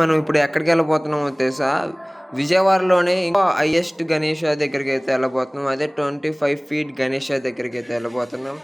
మనం ఇప్పుడు ఎక్కడికి వెళ్ళబోతున్నామో తెలుసా? విజయవాడలోనే ఇంకో హైయెస్ట్ గణేష దగ్గరికి అయితే వెళ్ళబోతున్నాం. అదే ట్వంటీ ఫైవ్ ఫీట్ గణేష దగ్గరికి అయితే వెళ్ళబోతున్నాం.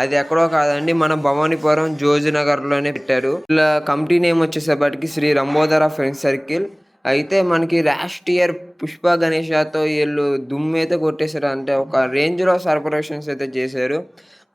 అది ఎక్కడో కాదండి మన భవానీపురం జోజినగర్లోనే పెట్టారు. ఇలా కమిటీ నేమ్ వచ్చేసేపటికి శ్రీ రంబోదర ఫ్రెండ్స్ సర్కిల్ అయితే మనకి లాస్ట్ ఇయర్ పుష్ప గణేషతో వీళ్ళు దుమ్ము అయితే కొట్టేశారు. అంటే ఒక రేంజ్లో సర్పరేషన్స్ అయితే చేశారు.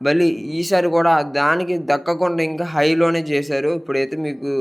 మళ్ళీ ఈసారి కూడా దానికి దక్కకుండా ఇంకా హైలోనే చేశారు. ఇప్పుడైతే మీకు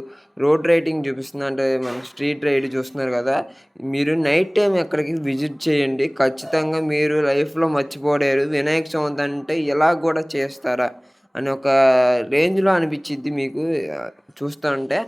రోడ్ రైటింగ్ చూపిస్తుంది అంటే మన స్ట్రీట్ రైడ్ చూస్తున్నారు కదా. మీరు నైట్ టైం ఎక్కడికి విజిట్ చేయండి. ఖచ్చితంగా మీరు లైఫ్లో మర్చిపోలేరు. వినాయక చవితి అంటే ఇలా కూడా చేస్తారా అని ఒక రేంజ్లో అనిపించిద్ది మీకు. చూస్తూ ఉంటే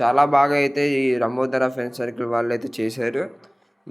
చాలా బాగా అయితే ఈ రంబోదర ఫ్రెండ్ సర్కిల్ వాళ్ళు అయితే చేశారు.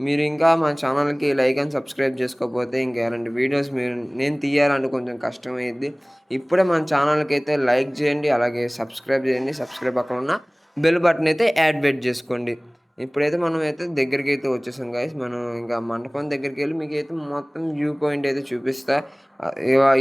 మీరు ఇంకా మా ఛానల్కి లైక్ అండ్ సబ్స్క్రైబ్ చేసుకోకపోతే ఇంకా ఎలాంటి వీడియోస్ మీరు నేను తీయాలంటే కొంచెం కష్టమైద్ది. ఇప్పుడే మన ఛానల్కి అయితే లైక్ చేయండి అలాగే సబ్స్క్రైబ్ చేయండి సబ్స్క్రైబ్ అక్కడ ఉన్న బెల్ బటన్ అయితే యాడ్వేట్ చేసుకోండి. ఇప్పుడైతే మనం అయితే దగ్గరికి అయితే వచ్చేసాం గాయస్ మనం ఇంకా మండపం దగ్గరికి వెళ్ళి మీకు అయితే మొత్తం వ్యూ పాయింట్ అయితే చూపిస్తా.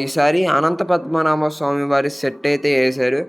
ఈసారి అనంత పద్మనాభ స్వామి వారి సెట్ అయితే వేశారు.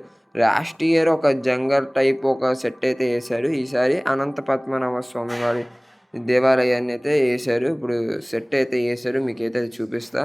లాస్ట్ ఇయర్ ఒక జంగర్ టైప్ ఒక సెట్ అయితే వేశారు. ఈసారి అనంత పద్మనాభ స్వామి వారి దేవాలయాన్ని అయితే వేశారు ఇప్పుడు సెట్ అయితే వేశారు మీకైతే అది చూపిస్తా.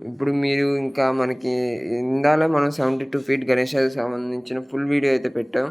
ఇప్పుడు మీరు ఇంకా మనకి ఇందాలే మనం సెవెంటీ టూ ఫీట్ గణేశానికి సంబంధించిన ఫుల్ వీడియో అయితే పెట్టాం.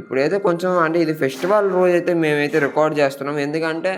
ఇప్పుడైతే కొంచెం అంటే ఇది ఫెస్టివల్ రోజు అయితే మేమైతే రికార్డ్ చేస్తున్నాం. ఎందుకంటే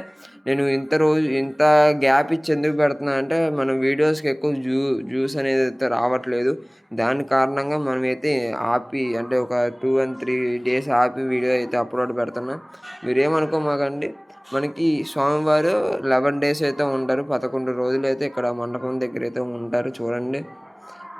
నేను ఇంత రోజు ఇంత గ్యాప్ ఇచ్చి ఎందుకు పెడుతున్నా అంటే మన వీడియోస్కి ఎక్కువ జూ జ్యూస్ అనేది అయితే రావట్లేదు. దాని కారణంగా మనమైతే ఆపి అంటే ఒక టూ అండ్ త్రీ డేస్ ఆపి వీడియో అయితే అప్లోడ్ పెడుతున్నాం. మీరేమనుకోమాకండి? మనకి స్వామివారు లెవెన్ డేస్ అయితే ఉంటారు పదకొండు రోజులు అయితే ఇక్కడ మండపం దగ్గర అయితే ఉంటారు చూడండి.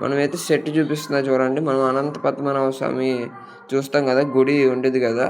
మనమైతే సెట్ చూపిస్తున్నా చూడండి. మనం అనంత పద్మనాభ స్వామి చూస్తాం కదా గుడి ఉండేది కదా.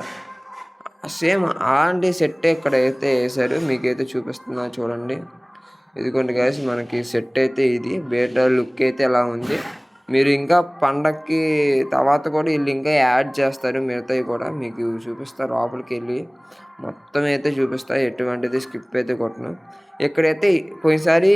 సేమ్ అలాంటి సెట్ ఇక్కడ అయితే వేసారు మీకైతే చూపిస్తున్నా చూడండి. ఇదిగోండి గాయస్ మనకి సెట్ అయితే ఇది బేట లుక్ అయితే ఎలా ఉంది. మీరు ఇంకా పండక్కి తర్వాత కూడా వీళ్ళు ఇంకా యాడ్ చేస్తారు మిగతావి కూడా. మీకు చూపిస్తారు లోపలికి వెళ్ళి మొత్తం అయితే చూపిస్తా. ఎటువంటిది స్కిప్ అయితే కొట్టను. ఇక్కడైతే పోయినసారి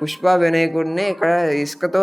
పుష్ప వినాయకుడిని ఇక్కడ ఇసుకతో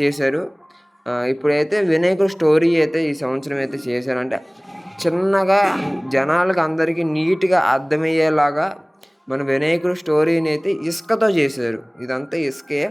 చేశారు. ఇప్పుడైతే వినాయకుడు స్టోరీ అయితే ఈ సంవత్సరం అయితే చేశారంటే చిన్నగా జనాలకు అందరికీ నీట్గా అర్థమయ్యేలాగా మన వినాయకుడు స్టోరీని అయితే ఇసుకతో చేశారు. ఇదంతా ఇసుకే.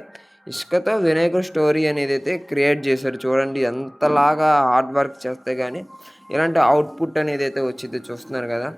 ఇసుకతో వినాయకుడు స్టోరీ అనేది అయితే క్రియేట్ చేశారు చూడండి ఎంతలాగా హార్డ్ వర్క్ చేస్తే కానీ ఇలాంటి అవుట్పుట్ అనేది అయితే వచ్చింది చూస్తున్నారు కదా.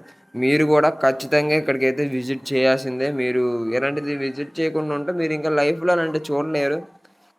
మీరు కూడా ఖచ్చితంగా ఇక్కడికి అయితే విజిట్ చేయాల్సిందే. మీరు ఎలాంటిది విజిట్ చేయకుండా ఉంటే మీరు ఇంకా లైఫ్లో అలాంటి చూడలేరు.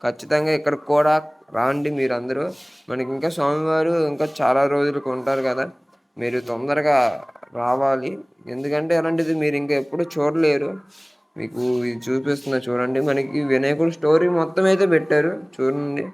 ఖచ్చితంగా ఇక్కడికి కూడా రాండి మీరందరూ. మనకి ఇంకా స్వామివారు ఇంకా చాలా రోజులకు ఉంటారు కదా. మీరు తొందరగా రావాలి. ఎందుకంటే అలాంటిది మీరు ఇంకా ఎప్పుడు చూడలేరు. మీకు ఇది చూపిస్తున్నా చూడండి. మనకి వినాయకుడు స్టోరీ మొత్తం అయితే పెట్టారు. చూడండి.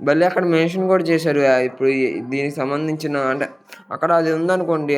మళ్ళీ అక్కడ మెన్షన్ కూడా చేశారు. ఇప్పుడు దీనికి సంబంధించిన అంటే అక్కడ అది ఉందనుకోండి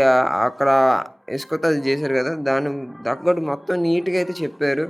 అక్కడ ఇసుకతో అది చేశారు కదా దాని తగ్గట్టు మొత్తం నీట్గా అయితే చెప్పారు.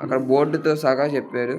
అక్కడ బోర్డుతో సగా చెప్పారు.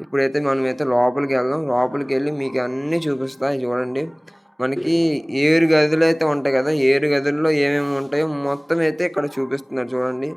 ఇప్పుడైతే మనమైతే లోపలికి వెళ్దాం. లోపలికి వెళ్ళి మీకు అన్నీ చూపిస్తాయి చూడండి. మనకి ఏడు గదులు అయితే ఉంటాయి కదా ఏడు గదుల్లో ఏమేమి ఉంటాయో మొత్తం అయితే ఇక్కడ చూపిస్తున్నారు చూడండి.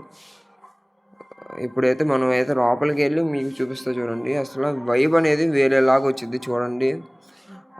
ఇప్పుడైతే మనం అయితే లోపలికి వెళ్ళి మీకు చూపిస్తా చూడండి. అసలు వైబ్ అనేది వేరేలాగా వచ్చింది చూడండి.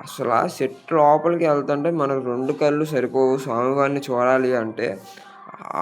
అసలు ఆ సెట్ లోపలికి వెళ్తుంటే మనకు రెండు కళ్ళు సరిపోవు స్వామివారిని చూడాలి అంటే.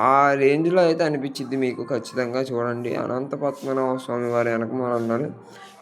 ఆ రేంజ్లో అయితే అనిపించింది మీకు ఖచ్చితంగా చూడండి. అనంత పద్మనాభ స్వామి వారి వెనక మన ఉన్నారు.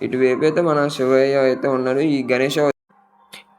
ఇటువైపు అయితే మన శివయ్య అయితే ఉన్నారు. ఈ గణేష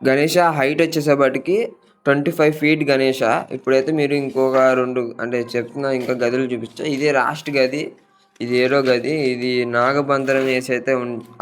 గణేష హైట్ వచ్చేసేపటికి ట్వంటీ ఫైవ్ ఫీట్ గణేష. ఇప్పుడైతే మీరు ఇంకొక రెండు అంటే చెప్తున్నా ఇంకా గదులు చూపించా ఇదే లాస్ట్ గది ఇది ఏడో గది ఇది నాగబంధనం వేసి అయితే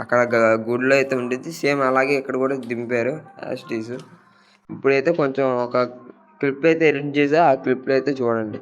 అక్కడ గుడిలో అయితే ఉండేది సేమ్ అలాగే ఇక్కడ కూడా దింపారు యాస్టీస్ ఇప్పుడైతే కొంచెం ఒక క్లిప్ అయితే ఎడిట్ చేసా ఆ క్లిప్లో అయితే చూడండి.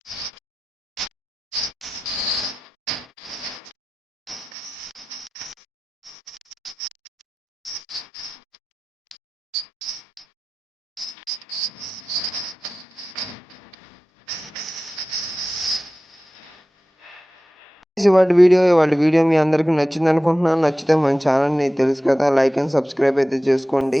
ఇవాళ వీడియో ఇవాళ వీడియో మీ అందరికీ నచ్చింది అనుకుంటున్నాను. నచ్చితే మన ఛానల్ని తెలుసు కదా లైక్ అండ్ సబ్స్క్రైబ్ అయితే చేసుకోండి.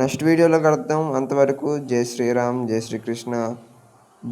నెక్స్ట్ వీడియోలో కడతాం అంతవరకు జై శ్రీరామ్ జై శ్రీకృష్ణ